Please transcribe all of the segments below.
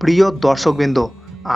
প্রিয় দর্শকবৃন্দ,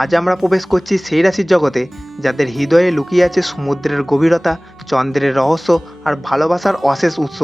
আজ আমরা প্রবেশ করছি সেই রাশির জগতে যাদের হৃদয়ে লুকিয়ে আছে সমুদ্রের গভীরতা, চন্দ্রের রহস্য আর ভালোবাসার অশেষ উৎস।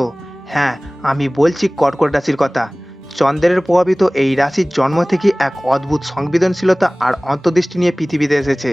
হ্যাঁ আমি বলছি কর্কট রাশির কথা। চন্দ্রের প্রভাবিত এই রাশির জন্ম থেকে এক অদ্ভুত সংবেদনশীলতা আর অন্তর্দৃষ্টি নিয়ে পৃথিবীতে এসেছে।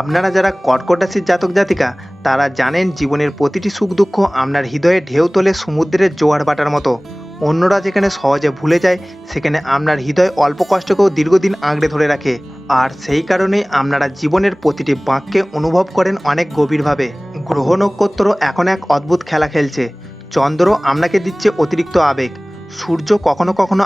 আপনারা যারা কর্কট রাশির জাতক জাতিকা, তারা জানেন জীবনের প্রতিটি সুখ দুঃখ আপনার হৃদয়ে ঢেউ তোলে সমুদ্রের জোয়ার বাটার মতো। অন্যরা যেখানে সহজে ভুলে যায়, সেখানে আপনার হৃদয় অল্প কষ্টকেও দীর্ঘদিন আঁকড়ে ধরে রাখে। আর সেই কারণেই আপনারা জীবনের প্রতিটি বাঁককে অনুভব করেন অনেক গভীরভাবে। গ্রহ নক্ষত্র এখন এক অদ্ভুত খেলা খেলছে। চন্দ্র আপনাকে দিচ্ছে অতিরিক্ত আবেগ। সূর্য কখনো কখনো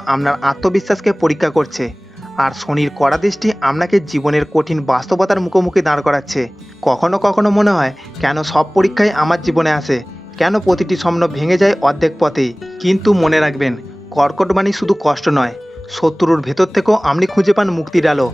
আপনার আত্মবিশ্বাসকে পরীক্ষা করছে। আর শনির কড়া দৃষ্টি আপনাকে জীবনের কঠিন বাস্তবতার মুখোমুখি দাঁড় করাচ্ছে। কখনো কখনো মনে হয়, কেন সব পরীক্ষাই আমার জীবনে আসে? কেন প্রতিটি স্বপ্ন ভেঙে যায় অর্ধেক পথে কিন্তু মনে রাখবেন, কর্কট মানে শুধু কষ্ট নয়, শত্রুর ভেতর থেকেও আপনি খুঁজে পান মুক্তির আলো।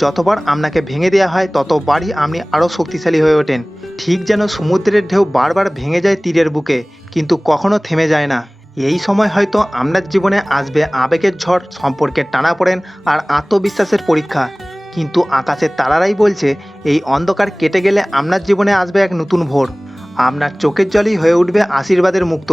যতবার আপনাকে ভেঙে দেওয়া হয়, ততবারই আপনি আরও শক্তিশালী হয়ে ওঠেন। ঠিক যেন সমুদ্রের ঢেউ বারবার ভেঙে যায় তীরের বুকে, কিন্তু কখনো থেমে যায় না। এই সময় হয়তো আপনার জীবনে আসবে আবেগের ঝড় সম্পর্কের টানাপোড়েন আর আত্মবিশ্বাসের পরীক্ষা। কিন্তু আকাশের তারারাই বলছে, এই অন্ধকার কেটে গেলে আপনার জীবনে আসবে এক নতুন ভোর। আপনার চোখের জলই হয়ে উঠবে আশীর্বাদের মুক্ত,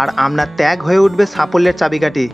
আর আপনার ত্যাগ হয়ে উঠবে সাফল্যের চাবিকাঠি।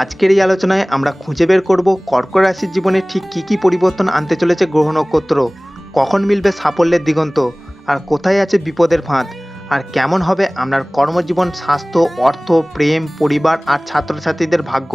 আজকের এই আলোচনায় আমরা খুঁজে বের করব কর্ক রাশির জীবনে ঠিক কী কী পরিবর্তন আনতে চলেছে গ্রহ নক্ষত্র, কখন মিলবে সাফল্যের দিগন্ত, আর কোথায় আছে বিপদের ফাঁদ, আর কেমন হবে আপনার কর্মজীবন, স্বাস্থ্য, অর্থ, প্রেম, পরিবার, আর ছাত্রছাত্রীদের ভাগ্য।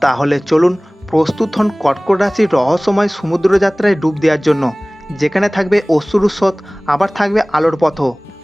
তাহলে চলুন প্রস্তুত হন কর্কট রাশির রহস্যময় সমুদ্র যাত্রায় ডুব দেওয়ার জন্য, যেখানে থাকবে অশ্রুস্রোত আবার থাকবে আলোর পথ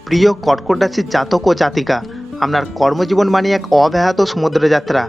প্রিয় কর্কট রাশির জাতক ও জাতিকা, আপনার কর্মজীবন মানে এক অব্যাহত সমুদ্র যাত্রা।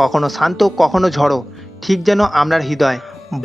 কখনো শান্ত, কখনো ঝড়ো, ঠিক যেন আপনার হৃদয়।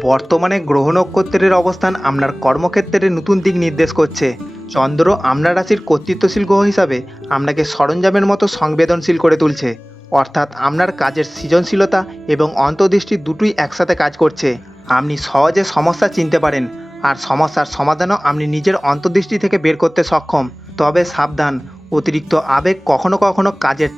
বর্তমানে গ্রহ নক্ষত্রের অবস্থান আপনার কর্মক্ষেত্রে নতুন দিক নির্দেশ করছে। চন্দ্র আপনার রাশির কর্তৃত্বশীল গ্রহ হিসাবে আপনাকে সরঞ্জামের মতো সংবেদনশীল করে তুলছে। অর্থাৎ আপনার কাজের সৃজনশীলতা এবং অন্তর্দৃষ্টি দুটোই একসাথে কাজ করছে। আপনি সহজে সমস্যা চিনতে পারেন, আর সমস্যার সমাধানও আপনি নিজের অন্তর্দৃষ্টি থেকে বের করতে সক্ষম। তবে সাবধান। অতিরিক্ত আবেগ কখনো কখনো কাজের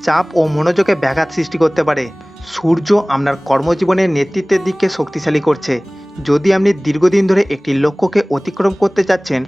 চাপ ও মনোযোগে ব্যাঘাত সৃষ্টি করতে পারে। সূর্য আপনার কর্মজীবনের নেতৃত্বের দিককে শক্তিশালী করছে। যদি আপনি দীর্ঘদিন ধরে একটি লক্ষ্যকে অতিক্রম করতে চাচ্ছেন,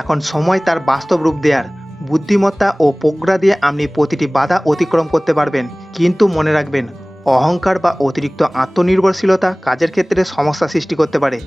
এখন সময় তার বাস্তব রূপ দেওয়ার বুদ্ধিমত্তা ও প্রজ্ঞা দিয়ে আপনি প্রতিটি বাধা অতিক্রম করতে পারবেন। কিন্তু মনে রাখবেন, অহংকার বা অতিরিক্ত আত্মনির্ভরশীলতা কাজের ক্ষেত্রে সমস্যা সৃষ্টি করতে পারে।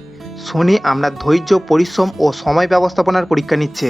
শনি আপনার ধৈর্য, পরিশ্রম ও সময় ব্যবস্থাপনার পরীক্ষা নিচ্ছে।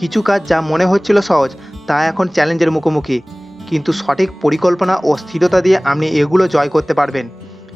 কিছু কাজ যা মনে হচ্ছিল সহজ, তা এখন চ্যালেঞ্জের মুখোমুখি। কিন্তু সঠিক পরিকল্পনা ও স্থিরতা দিয়ে আপনি এগুলো জয় করতে পারবেন।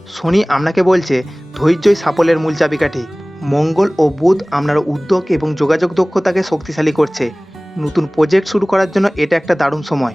শনি আপনাকে বলছে, ধৈর্যই সাফল্যের মূল চাবিকাঠি। মঙ্গল ও বুধ আপনার উদ্যোগ এবং যোগাযোগ দক্ষতাকে শক্তিশালী করছে। নতুন প্রজেক্ট শুরু করার জন্য এটা একটা দারুণ সময়।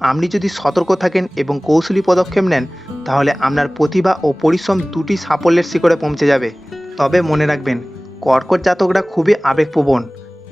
আপনি যদি সতর্ক থাকেন এবং কৌশলী পদক্ষেপ নেন, তাহলে আপনার প্রতিভা ও পরিশ্রম দুটি সাফল্যের শিখরে পৌঁছে যাবে। তবে মনে রাখবেন, কর্কট জাতকরা খুবই আবেগপ্রবণ।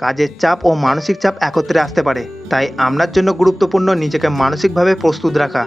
কাজের চাপ ও মানসিক চাপ একত্রে আসতে পারে। তাই আপনার জন্য গুরুত্বপূর্ণ নিজেকে মানসিকভাবে প্রস্তুত রাখা।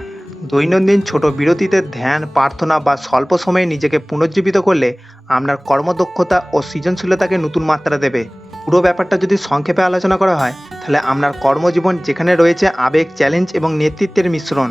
দৈনন্দিন ছোট বিরতিতে ধ্যান, প্রার্থনা বা স্বল্প সময়ে নিজেকে পুনর্জীবিত করলে আপনার কর্মদক্ষতা ও সৃজনশীলতাকে নতুন মাত্রা দেবে। পুরো ব্যাপারটা যদি সংক্ষেপে আলোচনা করা হয়, তাহলে আপনার কর্মজীবন যেখানে রয়েছে আবেগ, চ্যালেঞ্জ এবং নেতৃত্বের মিশ্রণ।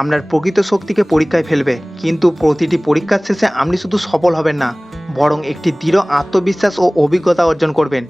আপনার প্রকৃত শক্তিকে পরীক্ষায় ফেলবে, কিন্তু প্রতিটি পরীক্ষার শেষে আপনি শুধু সফল হবেন না, বরং একটি দৃঢ় আত্মবিশ্বাস ও অভিজ্ঞতা অর্জন করবেন।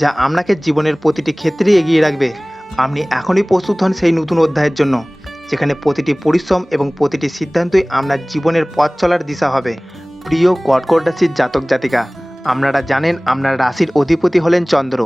যা আপনাকে জীবনের প্রতিটি ক্ষেত্রেই এগিয়ে রাখবে। আপনি এখনই প্রস্তুত হন সেই নতুন অধ্যায়ের জন্য, যেখানে প্রতিটি পরিশ্রম এবং প্রতিটি সিদ্ধান্তই আপনার জীবনের পথ চলার দিশা হবে। প্রিয় কর্কট রাশির জাতক জাতিকা, আপনারা জানেন আপনার রাশির অধিপতি হলেন চন্দ্র,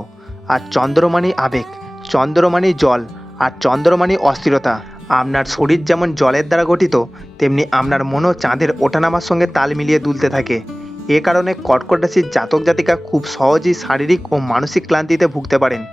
আর চন্দ্র মানে আবেগ, চন্দ্র মানে জল, আর চন্দ্র মানে অস্থিরতা। আপনার শরীর যেমন জলের দ্বারা গঠিত, তেমনি আপনার মনও চাঁদের ওঠানামার সঙ্গে তাল মিলিয়ে দুলতে থাকে। এ কারণে কর্কট রাশির জাতক জাতিকা খুব সহজেই শারীরিক ও মানসিক ক্লান্তিতে ভুগতে পারেন।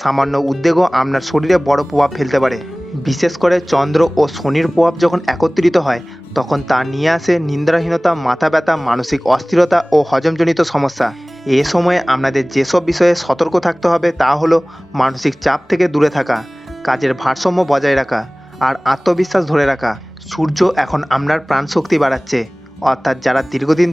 সামান্য উদ্বেগও আপনার শরীরে বড় প্রভাব ফেলতে পারে। বিশেষ করে চন্দ্র ও শনির প্রভাব যখন একত্রিত হয়, তখন তা নিয়ে আসে নিন্দ্রাহীনতা মাথা ব্যথা মানসিক অস্থিরতা ও হজমজনিত সমস্যা। এ সময়ে আপনাদের যেসব বিষয়ে সতর্ক থাকতে হবে তা হলো মানসিক চাপ থেকে দূরে থাকা, কাজের ভারসাম্য বজায় রাখা আর আত্মবিশ্বাস ধরে রাখা। সূর্য এখন আপনার প্রাণশক্তি বাড়াচ্ছে। অর্থাৎ যারা দীর্ঘদিন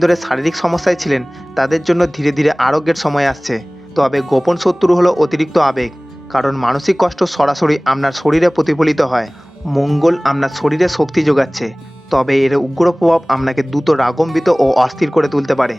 ধরে শারীরিক সমস্যায় ছিলেন, তাদের জন্য ধীরে ধীরে আরোগ্যের সময় আসছে। তবে গোপন শত্রু হলো অতিরিক্ত আবেগ, কারণ মানসিক কষ্ট সরাসরি আপনার শরীরে প্রতিফলিত হয়। মঙ্গল আপনার শরীরে শক্তি যোগাচ্ছে, তবে এর উগ্র প্রভাব আপনাকে দ্রুত রাগম্বিত ও অস্থির করে তুলতে পারে।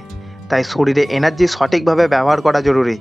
তাই শরীরে এনার্জি সঠিকভাবে ব্যবহার করা জরুরি।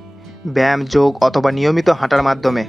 ব্যায়াম, যোগ অথবা নিয়মিত হাঁটার মাধ্যমে।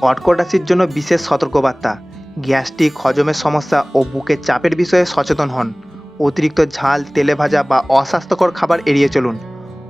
কর্কট রাশির জন্য বিশেষ সতর্কবার্তা। গ্যাস্ট্রিক হজমের সমস্যা ও বুকের চাপের বিষয়ে সচেতন হন। অতিরিক্ত ঝাল, তেলে ভাজা বা অস্বাস্থ্যকর খাবার এড়িয়ে চলুন।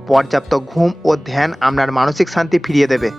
পর্যাপ্ত ঘুম ও ধ্যান আপনার মানসিক শান্তি ফিরিয়ে দেবে।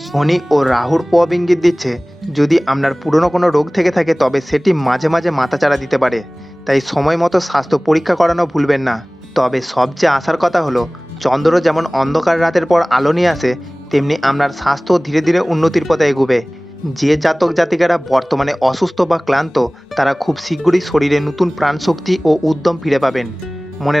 শনি ও রাহুর প্রভাব ইঙ্গিত দিচ্ছে, যদি আপনার পুরনো কোনো রোগ থেকে থাকে, তবে সেটি মাঝে মাঝে মাথাচাড়া দিতে পারে। তাই সময় মতো স্বাস্থ্য পরীক্ষা করানো ভুলবেন না। তবে সবচেয়ে আসার কথা হলো, চন্দ্র যেমন অন্ধকার রাতের পর আলো নিয়ে আসে, তেমনি আপনার স্বাস্থ্য ধীরে ধীরে উন্নতির পথে এগোবে। যে জাতক জাতিকারা বর্তমানে অসুস্থ বা ক্লান্ত, তারা খুব শীঘ্রই শরীরে নতুন প্রাণশক্তি ও উদ্যম ফিরে পাবেন। মনে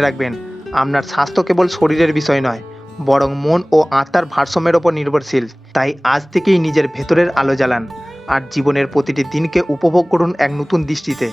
রাখবেন, আপনার স্বাস্থ্য কেবল শরীরের বিষয় নয়, বরং মন ও আত্মার ভারসাম্যের ওপর নির্ভরশীল। তাই আজ থেকেই নিজের ভেতরের আলো জ্বালান আর জীবনের প্রতিটি দিনকে উপভোগ করুন এক নতুন দৃষ্টিতে।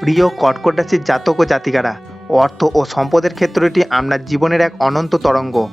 প্রিয় কর্কট জাতক ও জাতিকারা, অর্থ ও সম্পদের ক্ষেত্রটি আপনার জীবনের এক অনন্ত তরঙ্গ।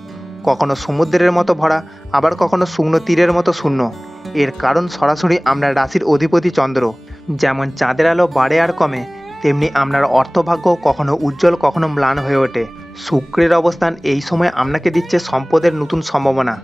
কখনো সমুদ্রের মতো ভরা, আবার কখনো শুকনো তীরের মতো শূন্য। এর কারণ সরাসরি আপনার রাশির অধিপতি চন্দ্র। যেমন চাঁদের আলো বাড়ে আর কমে, তেমনি আপনার অর্থভাগ্য কখনো উজ্জ্বল, কখনো ম্লান হয়ে ওঠে। শুক্রের অবস্থান এই সময় আপনাকে দিচ্ছে সম্পদের নতুন সম্ভাবনা।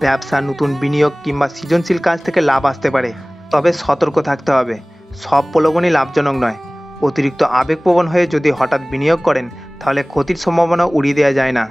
ব্যবসা, নতুন বিনিয়োগ কিংবা সৃজনশীল কাজ থেকে লাভ আসতে পারে। তবে সতর্ক থাকতে হবে। সব প্রলোভনই লাভজনক নয়। অতিরিক্ত আবেগপ্রবণ হয়ে যদি হঠাৎ বিনিয়োগ করেন, তাহলে ক্ষতির সম্ভাবনা উড়িয়ে দেওয়া যায় না।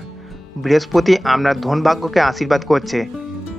বৃহস্পতি আপনার ধনভাগ্যকে আশীর্বাদ করছে।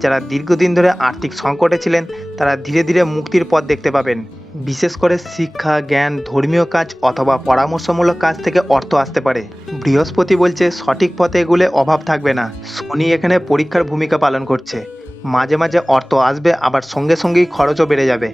যারা দীর্ঘদিন ধরে আর্থিক সংকটে ছিলেন, তারা ধীরে ধীরে মুক্তির পথ দেখতে পাবেন। বিশেষ করে শিক্ষা, জ্ঞান, ধর্মীয় কাজ অথবা পরামর্শমূলক কাজ থেকে অর্থ আসতে পারে। বৃহস্পতি বলছে, সঠিক পথে এগুলে অভাব থাকবে না। শনি এখানে পরীক্ষার ভূমিকা পালন করছে। মাঝে মাঝে অর্থ আসবে, আবার সঙ্গে সঙ্গেই খরচও বেড়ে যাবে।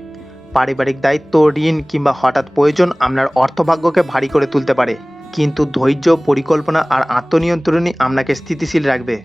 পারিবারিক দায়িত্ব, ঋণ কিংবা হঠাৎ প্রয়োজন আপনার অর্থভাগ্যকে ভারী করে তুলতে পারে। কিন্তু ধৈর্য, পরিকল্পনা আর আত্মনিয়ন্ত্রণই আপনাকে স্থিতিশীল রাখবে।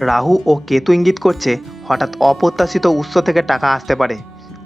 রাহু ও কেতু ইঙ্গিত করছে, হঠাৎ অপ্রত্যাশিত উৎস থেকে টাকা আসতে পারে।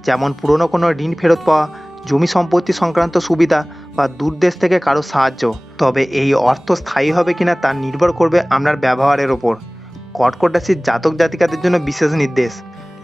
যেমন পুরনো কোনো ঋণ ফেরত পাওয়া, জমি সম্পত্তি সংক্রান্ত সুবিধা বা দূরদেশ থেকে কারও সাহায্য। তবে এই অর্থ স্থায়ী হবে কিনা তা নির্ভর করবে আপনার ব্যবহারের ওপর। কর্কট রাশির জাতক জাতিকাদের জন্য বিশেষ নির্দেশ।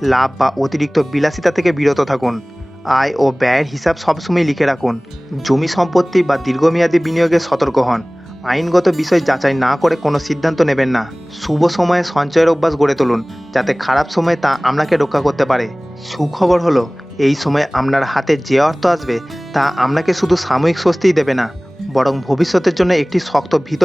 লাভ বা অতিরিক্ত বিলাসিতা থেকে বিরত থাকুন। আয় ও ব্যয়ের হিসাব সবসময় লিখে রাখুন। জমি সম্পত্তি বা দীর্ঘমেয়াদী বিনিয়োগে সতর্ক হন। আইনগত বিষয় যাচাই না করে কোনো সিদ্ধান্ত নেবেন না। শুভ সময়ে সঞ্চয়ের অভ্যাস গড়ে তুলুন, যাতে খারাপ সময়ে তা আপনাকে রক্ষা করতে পারে। সুখবর হলো, এই সময় আপনার হাতে যে অর্থ আসবে, তা আপনাকে শুধু সাময়িক স্বস্তিই দেবে না, বরং ভবিষ্যতের জন্য একটি শক্ত ভিত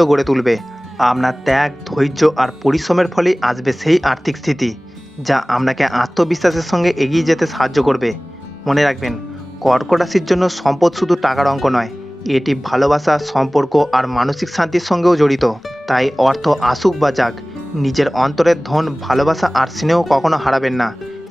গড়ে তুলবে। আপনার ত্যাগ, ধৈর্য আর পরিশ্রমের ফলেই আসবে সেই আর্থিক স্থিতি, যা আপনাকে আত্মবিশ্বাসের সঙ্গে এগিয়ে যেতে সাহায্য করবে। মনে রাখবেন কর্কট রাশির জন্য সম্পদ শুধু টাকার অঙ্ক নয়, এটি ভালোবাসা, সম্পর্ক আর মানসিক শান্তির সঙ্গেও জড়িত। তাই অর্থ আসুক বা যাক, নিজের অন্তরের ধন, ভালোবাসা আর স্নেহ কখনো হারাবেন না।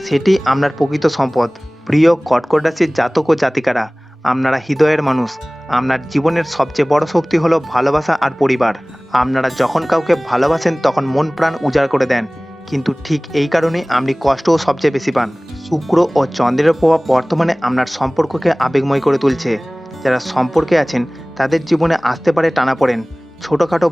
সেটি আপনার প্রকৃত সম্পদ। প্রিয় কর্কট রাশির জাতক ও জাতিকারা, আপনারা হৃদয়ের মানুষ। আপনার জীবনের সবচেয়ে বড় শক্তি হলো ভালোবাসা আর পরিবার। আপনারা যখন কাউকে ভালোবাসেন, তখন মন প্রাণ উজাড় করে দেন। কিন্তু ঠিক এই কারণেই আপনি কষ্টও সবচেয়ে বেশি পান। শুক্র ও চন্দ্রের প্রভাব বর্তমানে আপনার সম্পর্ককে আবেগময় করে তুলছে। যারা সম্পর্কে আছেন, তাদের জীবনে আসতে পারে টানাপোড়েন ছোটোখাটো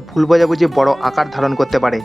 ভুল বোঝাবুঝি বড় আকার ধারণ করতে পারে।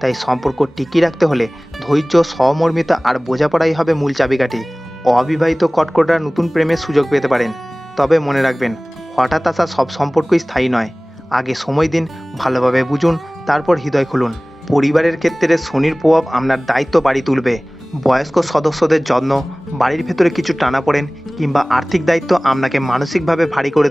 তাই সম্পর্ক টিকিয়ে রাখতে হলে ধৈর্য, সহমর্মিতা আর বোঝাপড়াই হবে মূল চাবিকাঠি। অবিবাহিত কটকটরা নতুন প্রেমের সুযোগ পেতে পারেন। তবে মনে রাখবেন, হঠাৎ আসা সব সম্পর্কই স্থায়ী নয়। আগে সময় দিন, ভালোভাবে বুঝুন, তারপর হৃদয় খুলুন। পরিবারের ক্ষেত্রে শনির প্রভাব আপনার দায়িত্ব বাড়ি তুলবে। বয়স্ক সদস্যদের যত্ন বাড়ির ভেতরে কিছু টানা পড়েন কিংবা আর্থিক দায়িত্ব আপনাকে মানসিকভাবে ভারী করে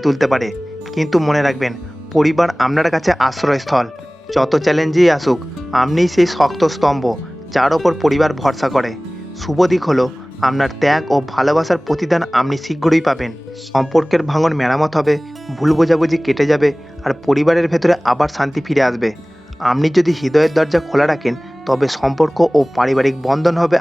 তুলতে পারে। কিন্তু মনে রাখবেন, পরিবার আপনার কাছে আশ্রয়স্থল। যত চ্যালেঞ্জেই আসুক, আপনিই সেই শক্ত স্তম্ভ যার ওপর পরিবার ভরসা করে। শুভ দিক হলো, আপনার ত্যাগ ও ভালোবাসার প্রতিদান আপনি শীঘ্রই পাবেন। সম্পর্কের ভাঙন মেরামত হবে, ভুল বোঝাবুঝি কেটে যাবে আর পরিবারের ভেতরে আবার শান্তি ফিরে আসবে। আপনি যদি হৃদয়ের দরজা খোলা রাখেন তবে সম্পর্ক ও পারিবারিক বন্ধন হবে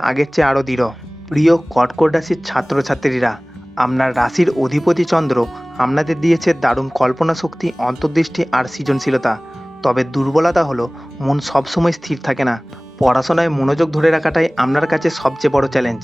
আগের চেয়ে আরও দৃঢ়। প্রিয় কর্কট রাশির ছাত্রছাত্রীরা, আপনার রাশির অধিপতি চন্দ্র আপনাদের দিয়েছে দারুণ কল্পনা শক্তি, অন্তর্দৃষ্টি আর সৃজনশীলতা। তবে দুর্বলতা হলো, মন সবসময় স্থির থাকে না। পড়াশোনায় মনোযোগ ধরে রাখাটাই আপনার কাছে সবচেয়ে বড় চ্যালেঞ্জ।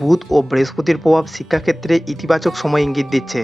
বুধ ও বৃহস্পতির প্রভাব শিক্ষাক্ষেত্রে ইতিবাচক সময় ইঙ্গিত দিচ্ছে।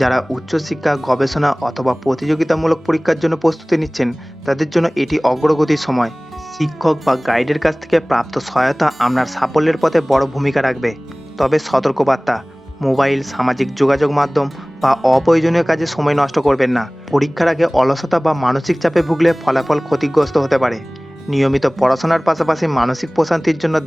যারা উচ্চশিক্ষা, গবেষণা অথবা প্রতিযোগিতামূলক পরীক্ষার জন্য প্রস্তুতি নিচ্ছেন, তাদের জন্য এটি অগ্রগতির সময়। শিক্ষক বা গাইডের কাছ থেকে প্রাপ্ত সহায়তা আপনার সাফল্যের পথে বড় ভূমিকা রাখবে। তবে সতর্কবার্তা, মোবাইল, সামাজিক যোগাযোগ মাধ্যম বা অপ্রয়োজনীয় কাজে সময় নষ্ট করবেন না। পরীক্ষার আগে অলসতা বা মানসিক চাপে ভুগলে ফলাফল ক্ষতিগ্রস্ত হতে পারে। নিয়মিত পড়াশোনার পাশাপাশি মানসিক প্রশান্তির জন্য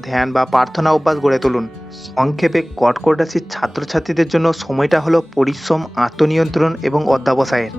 ধ্যান বা প্রার্থনা অভ্যাস গড়ে তুলুন। সংক্ষেপে কর্কট রাশির ছাত্রছাত্রীদের জন্য সময়টা হলো পরিশ্রম, আত্মনিয়ন্ত্রণ এবং অধ্যাবসায়ের।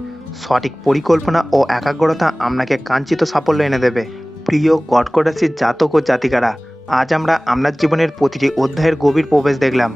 সঠিক পরিকল্পনা ও একাগ্রতা আপনাকে কাঙ্ক্ষিত সাফল্য এনে দেবে। প্রিয় কর্কট রাশির জাতক ও জাতিকারা, আজ আমরা আপনার জীবনের প্রতিটি অধ্যায়ের গভীর প্রবেশ দেখলাম।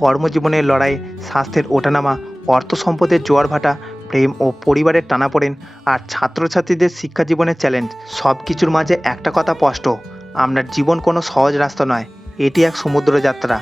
কর্মজীবনের লড়াই, স্বাস্থ্যের ওঠানামা, অর্থ সম্পদের জোয়ার ভাটা, প্রেম ও পরিবারের টানাপোড়েন আর ছাত্রছাত্রীদের শিক্ষা জীবনের চ্যালেঞ্জ সব কিছুর মাঝে একটা কথা স্পষ্ট আপনার জীবন কোনো সহজ রাস্তা নয়, এটি এক সমুদ্র যাত্রা।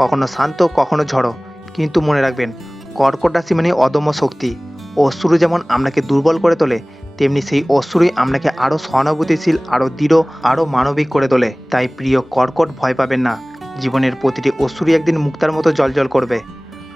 কখনো শান্ত, কখনো ঝড়ো, কিন্তু মনে রাখবেন, কর্কট রাশি মানে অদম্য শক্তি। অশ্রু যেমন আপনাকে দুর্বল করে তোলে, তেমনি সেই অশ্রুই আপনাকে আরও সহানুভূতিশীল আরও দৃঢ় আরও মানবিক করে তোলে। তাই প্রিয়, কর্কট ভয় পাবেন না। জীবনের প্রতিটি অশ্রুই একদিন মুক্তার মতো জলজল করবে।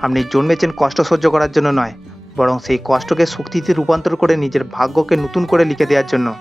আপনি জন্মেছেন কষ্ট সহ্য করার জন্য নয়, বরং সেই কষ্টকে শক্তিতে রূপান্তর করে নিজের ভাগ্যকে নতুন করে লিখে দেওয়ার জন্য।